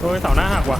โอ้ยเสาหน้าหักว่ะ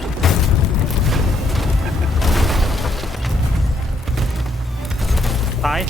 ตาย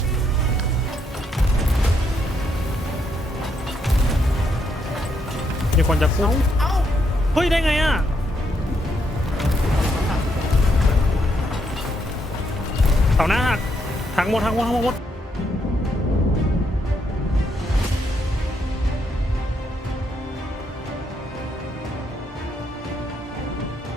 มีคนจะพุ่งเอ้าเฮ้ย ได้ไงอะเสาหน้าหักหักหมดหักหมดหักหมด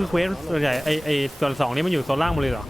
คือเควสส่วนใหญ่ไอไอส่วนสองนี่มันอยู่โซนล่างหมดเลยเหรอ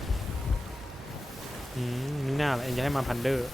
อืมนี่น่าละเองจะให้มาพันเดอร์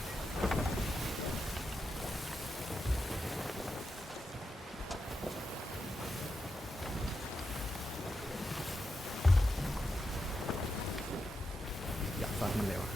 อยากซัดมันเลยวะ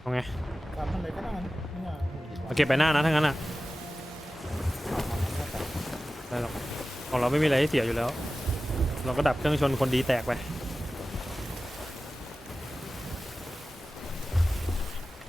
เอาไงตามมันเลยก็ได้นะนี่ไงเอาเก็บไปหน้านะทั้างนั้นอะได้หรอกของเราไม่มีอะไรให้เสียอยู่แล้ว เราก็ดับเครื่องชนคนดีแตกไป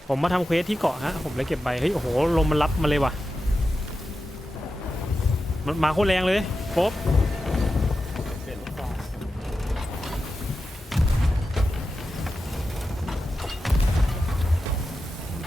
ผมมาทำเควสที่เกาะฮะ ผมเลยเก็บใบ เฮ้ย โอ้โห ลมมันรับมาเลยว่ะ มันมาโคตรแรงเลยป๊บเปลี่ย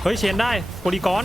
เฮ้ย เชนได้โพลีกอน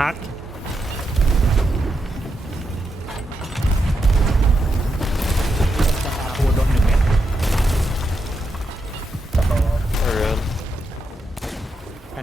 ฮัก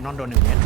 คนนอนโดนหนึ่งเม็ด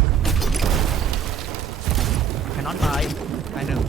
แคนนอนตายตายหนึ่ง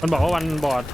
มันบอกว่าวันบอร์ด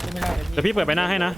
ที่ไม่ได้เลยเดี๋ยวพี่เปิดไปหน้าให้นะ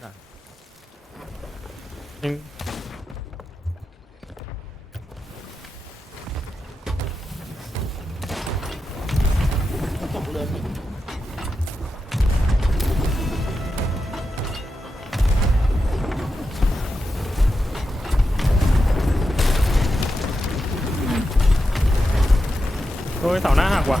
ยเสาหน้าหักว่ะ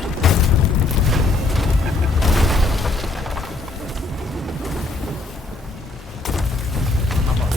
มาบอก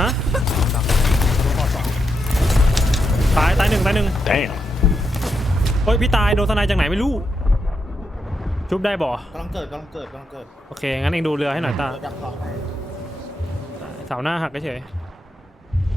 ฮะตายตายหนึ่งตายหนึ่งได้เฮ้ยพี่ตายโดนสไนด์จากไหนไม่รู้ ชุบได้บ่กำลังเกิดกำลังเกิดกำลังเกิดโอเค งั้นเองดูเรือให้หน่อยตาเรือดักคอให้เสาหน้าหักเฉย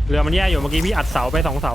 เรือมันแย่อยู่เมื่อกี้พี่อัดเสาไปสองเสา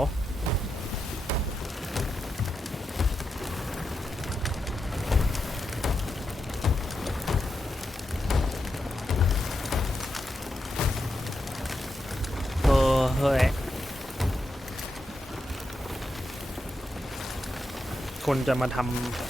คนจะมาท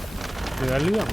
ำเนื้อเรื่อง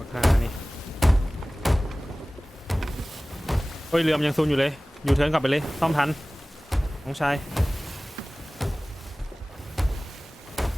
ราคานี่เฮ้ยเรือมยังซูนอยู่เลย อยู่เทิร์นกลับไปเลยซ่อมทันน้องชาย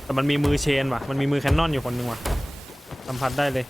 แต่มันมีมือเชนว่ะ มันมีมือแคนนอนอยู่คนหนึ่งว่ะ สัมผัสได้เลย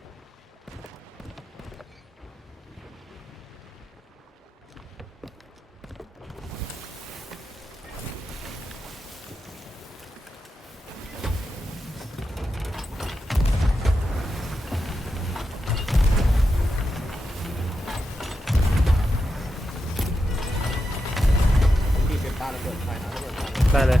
พี่เป็นตาระเบิดไฟนะระเบิดไฟ ได้เลย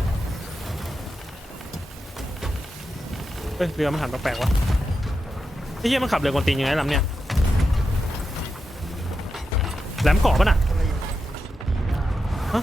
เฮ้ยเรือมันหันแปลกๆวะไอ้เหี้ยมันขับเรือกวนตีนยังไงลำเนี่ยแหลมเกาะปะน่ะคนละอยู่ฮะ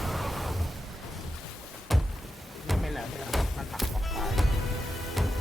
ไม่ไม่แล้วไม่แล้วมันหักออกซ้าย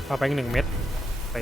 เอาไปอีกหนึ่งเม็ดเ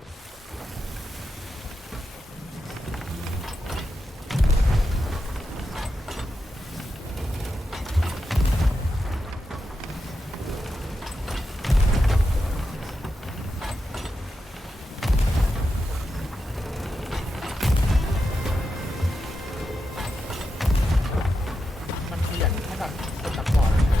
แบบคนตัดต่อเลยนะ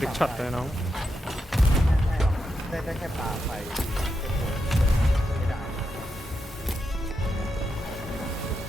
บิ๊กช็อตเลยน้อง ได้แค่ปลาไป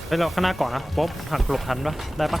เฮ้ยเราข้างหน้าก่อนนะป๊อบหักหลบทันปะได้ปะ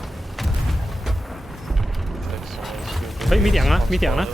เฮ้ยมีเสียงนะมีเสียงนะ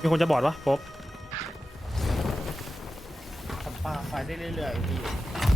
มีคนจะบอดปะป๊อบ ปลาไฟได้เรื่อยๆพี่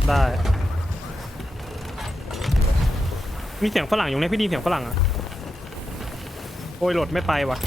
ได้ มีเสียงฝรั่งอยู่เนี่ยพี่ดีเสียงฝรั่งอะ โอ้ยโหลดไม่ไปว่ะ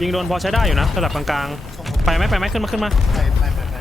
ยิงโดนพอใช้ได้อยู่นะระดับกลางส่งๆไปไหมไปไหมขึ้นมาขึ้นมา ไปไปไปไป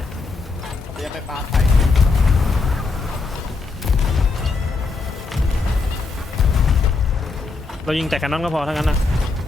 ผมจะไปปลาไฟเรายิงแต่แคนนอนก็พอทั้งนั้นนะ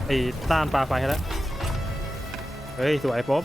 ไอ้ต้านปลาไฟให้แล้ว เฮ้ย สวยป๊บ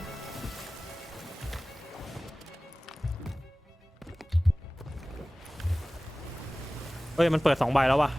ฮ้ยมันเปิดสองใบแล้วว่ะ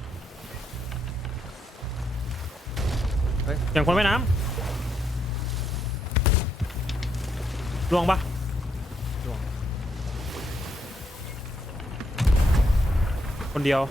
เฮ้ย อย่างคนว่ายน้ำลวงปะล่วงคนเดียว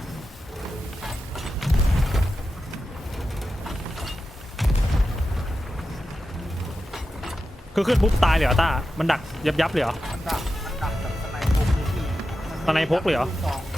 คือขึ้นปุ๊บตายเลยเหรอต้า มันดักยับยับเลยเหรอ มันดักมันดักแบบสไนพกเลยพี่สไนพกเลยเหรอลูกซองไง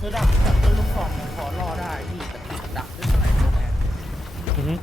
คือดักดักด้ วยลูกซองมันพอรอได้พี่แต่ดักด้วยสไนพกไงอือฮึ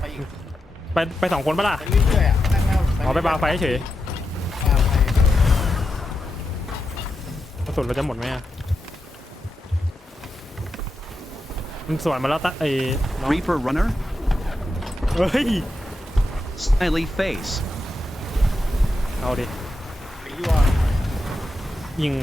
ไปอีกไปไปสองคนปะล่ะไปเรื่อยๆอะนั่งแล้วอ๋อไปปาไฟเฉยปาไฟกระสุนเราจะหมดไหมอะมันสวนมาแล้วตะไอ้น้อง Reaper runner? เฮ้ย Smiley face. เอาดิไปยั่วยิง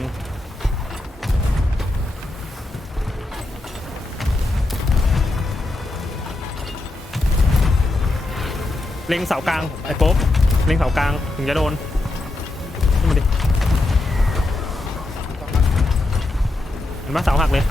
เล็งเสากลางไอ้โป๊บเล็งเสากลางถึงจะโดนขึ้นมาดิเห็นปะเสาหักเลย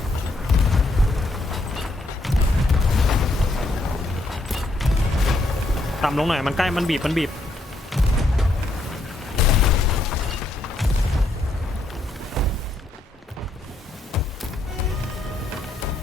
ต่ำลงหน่อยมันใกล้มันบีบมันบีบ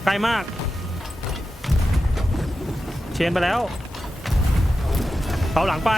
ใกล้มาก เชนไปแล้ว เสาหลังไป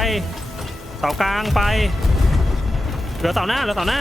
เสากลางไป เหลือเสาหน้าเหลือเสาหน้า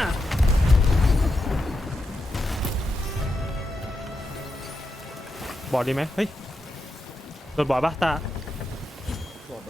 บอดดีไหมเฮ้ยโดดบอดปะตาโดด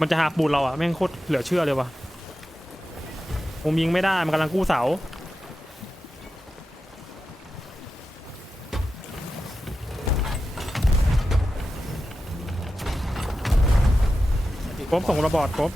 มันจะหาปูนเราอะแม่งโคตรเหลือเชื่อเลยวะผมยิงไม่ได้ มันกำลังกู้เสา ครบส่งระบอดครบ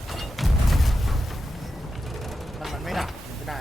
มันมันไม่ดักไม่ได้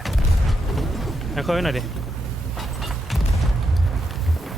แองเคิลให้หน่อยดิ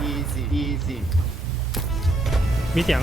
easy easy มีเสียง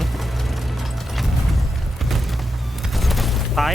ตาย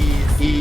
easy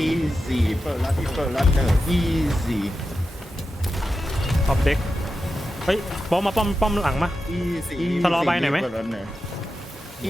easy เปิดแล้วที่เปิดแล้วเจอ easy ขอบเด็กเฮ้ยป้อมมาป้อมป้อมหลังมา easy สโลว์ใบหน่อยไหมเปิดแล้วเนอะ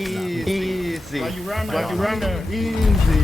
easy easy Why you run Why you run easy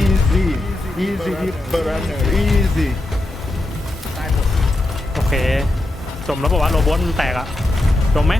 easy easy ที่เปิดแล้วเนอะ easy ตายหมดโอเค จมแล้วบอกว่าโรบอทมันแตกอะจมไหม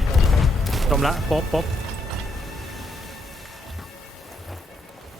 จมละป๊บป๊บ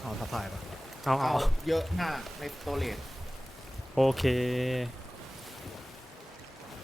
เอาสะพายปะเอาเอาเอาเยอะมากในสโตเลต โอเค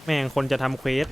แม่งคนจะทำเควส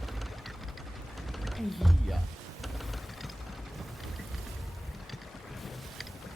ไอ้เหี้ย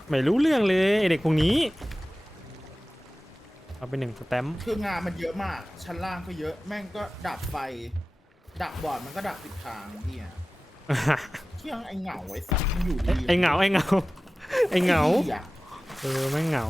ไม่รู้เรื่องเลยไอ้เด็กพวกนี้ เอาไปหนึ่งสแตมป์คืองานมันเยอะมาก ชั้นล่างก็เยอะ แม่งก็ดับไฟ ดับบอร์ดมันก็ดับติดทางเนี่ยเที่ยงไอ้เหงาไอ้สัตว์มันอยู่ดีไอ้เหงาไอ้เหงาไอ้เหงาหี้ยเออไม่งเหงา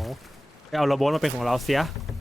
ไปเอาระบบมาเป็นของเราเสียเ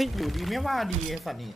ฮ้ยอยู่ดีไม่ว่าดีไอ้สัตว์นี่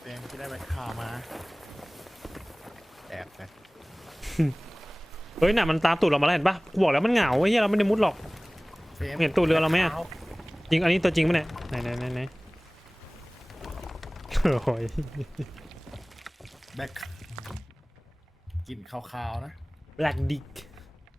เฟรมที่ได้ไปข่าวมาแอบไปเฮ้ยน่ะมันตามตูดเรามาแล้วเห็นปะกูบอกแล้วมันเหงาไอ้เหี้ยเราไม่ได้มุดหรอก ฟรมเห็นตูดเรือเราไหมอะ จริงอันนี้ตัวจริงปะเนี่ยไหนไหนไหนไหนโอ้ยแบ็คกลินขาวๆนะ Black Dick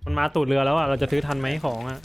มันมาตูดเรือแล้วอะเราจะซื้อทันไหมของอะ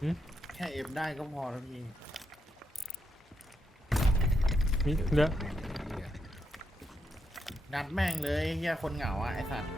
หืม แค่เอฟได้ก็พอแล้วพี่ นี่เรือนัดแม่งเลยเฮียคนเหงาอะไอสัตว์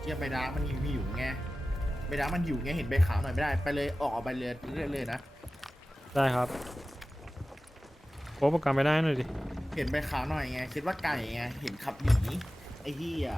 เฮียใบดามันหิวหิวไงใบดามันหิวไงเห็นใบขาวหน่อยไม่ได้ไปเลยออกเอาใบเรือเรื่อยๆเลยนะได้ครับโอ้ประกันไปได้หน่อยดิเห็นใบขาวหน่อยไงคิดว่าไก่ไงเห็นขับหนีไอ้เฮีย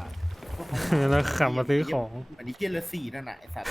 พวกเขาแล้วขับมาซื้อของอันนี้เฮียเรือสี่นั่นน่ะไอสัตว์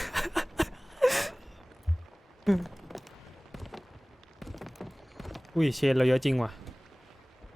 อุ้ยเชนเราเยอะจริงว่ะ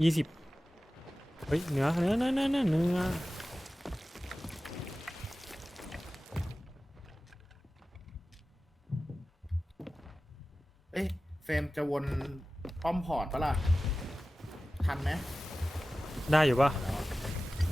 ยี่สิบเฮ้ยเนื้อเนื้อเนื้อเนื้อเนื้อเนื้อเอ้ยเฟรมจะวนป้อมพอร์ตปะล่ะ ทันไหมได้อยู่ปะ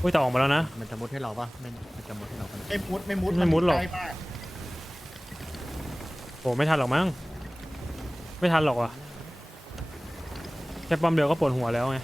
อุ้ยแต่ออกมาแล้วนะ มันจะมุดให้เราปะไม่มันจะมุดให้เราปะไม่มุดไม่มุดไม่มุดหรอก ใกล้มากโอ้ไม่ทันหรอกมั้งไม่ทันหรอกว่ะ แค่ปั๊มเดียวก็ปวดหัวแล้วไง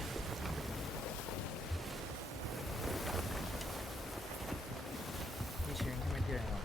มีเชิงที่ไม่เที่ยงหรอก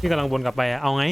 ที่กำลังวนกลับไปอะเอาไง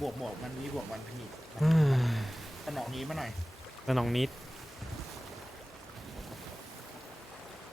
บวกบวกมันนี้บวกมันพี่อืมสนองนี้มาหน่อยสนองนิด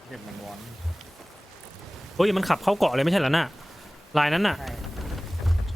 เด็บมันวอนเฮ้ยมันขับเข้าเกาะเลยไม่ใช่เหรอน่ะลายนั้นน่ะ ใช่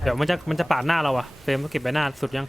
เดี๋ยวมันจะมันจะปาดหน้าเราอะเฟรมเก็บไปหน้าสุดยัง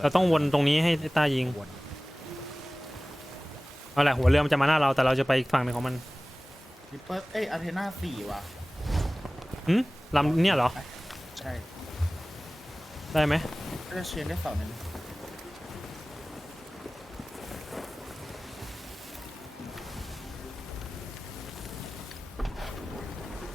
เราต้องวนตรงนี้ให้ไอ้ต้ายิงวน เอาแหละหัวเรือมันจะมาหน้าเราแต่เราจะไปอีกฝั่งหนึ่งของมันริปเปอร์เอ้ยอาเทนาสี่ว่ะหืมลำเนี่ยเหรอ ใช่ได้ไหมก็จะเชนได้เสาหนึ่ง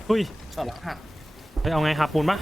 เฮ้ยเสาหลังหักเฮ้ยเอาไงหาปูนปะ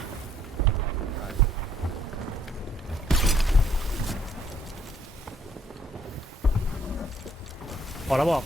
อแล้วบอก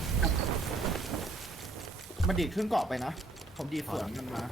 มันดีดขึ้นเกาะไปนะ ผมดีดสวนมันมา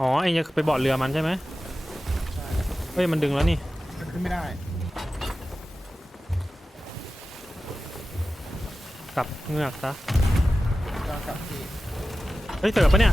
อ๋อ เองจะไปเบาะเรือมันใช่ไหมใช่ เฮ้ย มันดึงแล้วนี่ มันขึ้นไม่ได้ กลับเงือกซะ ก็กลับที่ เฮ้ย เสิร์ฟปะเนี่ย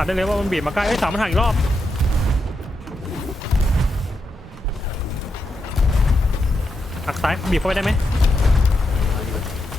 ผัสได้เลยว่ามันบีบมาใกล้เอ้สามมันหักอีกรอบหักซ้ายบีบเข้าไปได้ไหม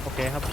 โอเคครับ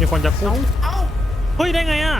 มีคนจะพุ่งเอ้เฮ้ย ได้ไงอะ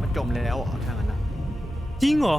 มันจมแล้วเหรอทางนั้นอะ จริงเหรอ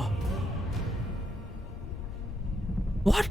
what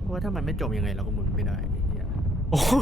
เพราะว่าถ้ามันไม่จมยังไงเราก็หมุนไม่ได้ไอ้เหี้ยโอ้โห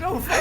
เอ้าฟัง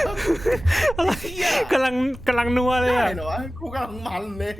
อะไรเหี้ยกำลังกำลังนัวเลยได้อะเหรอวะกูกำลังมันเลย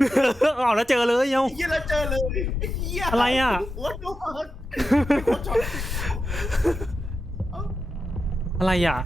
เอาแล้วเจอเลยเอ้า ไอ้เหี้ยแล้วเจอเลยไอ้เหี้ยอะไรอะ What the fuck โคตรช็อตเอ้าอะไรอะ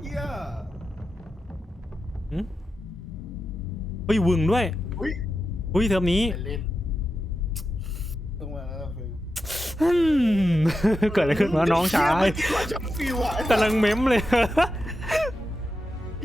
เหี้ย เฮ้ยวึงด้วยอุ้ย อุ้ยเทอมนี้ไปเล่นตรงมาแล้วคืออืมเกิดอะไรขึ้นวะน้องชายเมื่อกี้ว่าช็อตฟิวอะกำลังเม้มเลย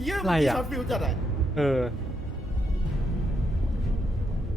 เหี้ยอะไรเมื่อกี้อะช็อตฟิวจัดอะเออ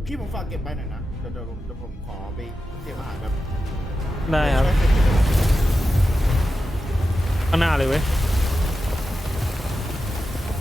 พี่ผมฝากเก็บไปหน่อยนะเดี๋ยวเดี๋ยวผมเดี๋ยวผมขอไปเก็บอาหารแบบได้ครับข้างหน้าเลยเว้ย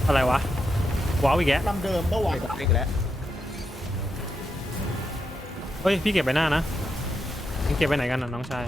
อะไรวะ ว้าวอีกแกะลำเดิมเมื่อวาน เล็กแล้วเฮ้ยพี่เก็บไปหน้านะมึงเก็บไปไหนกันน่ะน้องชาย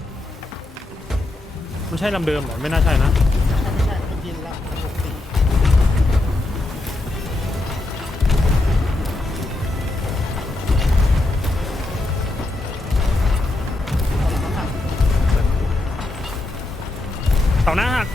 มันใช่ลำเดิมเหรอไม่น่าใช่นะใช่ไม่ใช่เมื่อกี้ละหกสี่เอาหลังมาหักเสาหน้าหัก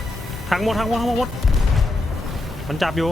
หักหมดหักหมดหักหมดมันจับอยู่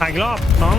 อะอีกรอบน้อง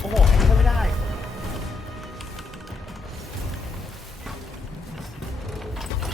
โอ้โหอันนี้ก็ไม่ได้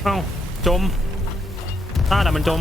เอ้า จมต้าแต่มันจม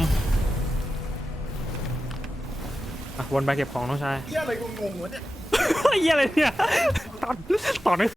อะ วนไปเก็บของน้องชายเหี้ยอะไรกูงงวะเนี่ย เฮียอะไรเนี่ยตอนตอนนี้